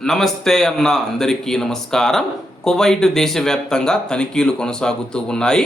నమస్తే అన్న అందరికీ నమస్కారం. కువైట్ దేశవ్యాప్తంగా తనిఖీలు కొనసాగుతూ ఉన్నాయి.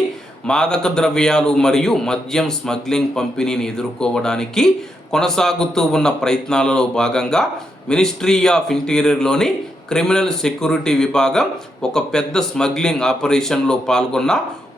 మాదక ద్రవ్యాలు మరియు మద్యం స్మగ్లింగ్ పంపిణీని ఎదుర్కోవడానికి కొనసాగుతూ ఉన్న ప్రయత్నాలలో భాగంగా మినిస్ట్రీ ఆఫ్ ఇంటీరియర్లోని క్రిమినల్ సెక్యూరిటీ విభాగం ఒక పెద్ద స్మగ్లింగ్ ఆపరేషన్లో పాల్గొన్న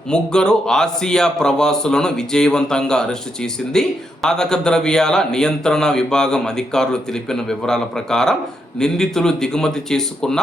ముగ్గురు ఆసియా ప్రవాసులను విజయవంతంగా అరెస్టు చేసింది. మాదక ద్రవ్యాల నియంత్రణ విభాగం అధికారులు తెలిపిన వివరాల ప్రకారం నిందితులు దిగుమతి చేసుకున్న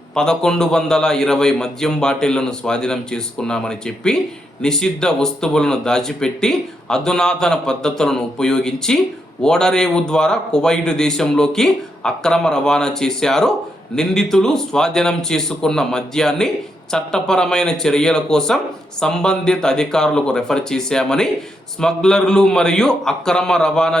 పదకొండు వందల ఇరవై మద్యం బాటిళ్ళను స్వాధీనం చేసుకున్నామని చెప్పి నిషిద్ధ వస్తువులను దాచిపెట్టి అధునాతన పద్ధతులను ఉపయోగించి ఓడరేవు ద్వారా కువైట్ దేశంలోకి అక్రమ రవాణా చేశారు. నిందితులు స్వాధీనం చేసుకున్న మద్యాన్ని చట్టపరమైన చర్యల కోసం సంబంధిత అధికారులకు రెఫర్ చేశామని స్మగ్లర్లు మరియు అక్రమ రవాణా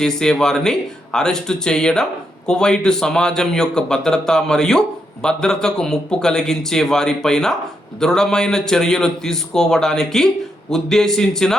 చేసే వారిని అరెస్టు చేయడం కువైట్ సమాజం యొక్క భద్రత మరియు భద్రతకు ముప్పు కలిగించే వారిపైన దృఢమైన చర్యలు తీసుకోవడానికి ఉద్దేశించిన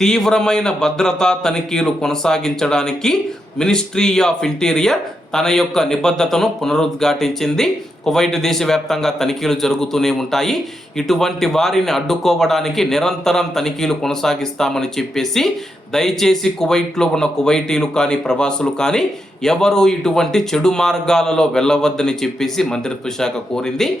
తీవ్రమైన భద్రతా తనిఖీలు కొనసాగించడానికి మినిస్ట్రీ ఆఫ్ ఇంటీరియర్ తన యొక్క నిబద్ధతను పునరుద్ఘాటించింది. కువైట్ దేశవ్యాప్తంగా తనిఖీలు జరుగుతూనే ఉంటాయి. ఇటువంటి వారిని అడ్డుకోవడానికి నిరంతరం తనిఖీలు కొనసాగిస్తామని చెప్పేసి దయచేసి కువైట్లో ఉన్న కువైటీలు కానీ ప్రవాసులు కానీ ఎవరు ఇటువంటి చెడు మార్గాలలో వెళ్ళవద్దని చెప్పేసి మంత్రిత్వ శాఖ కోరింది.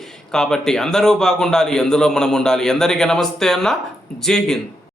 కాబట్టి అందరూ బాగుండాలి ఎందులో మనం ఉండాలి. ఎందరికీ నమస్తే అన్న. జై హింద్.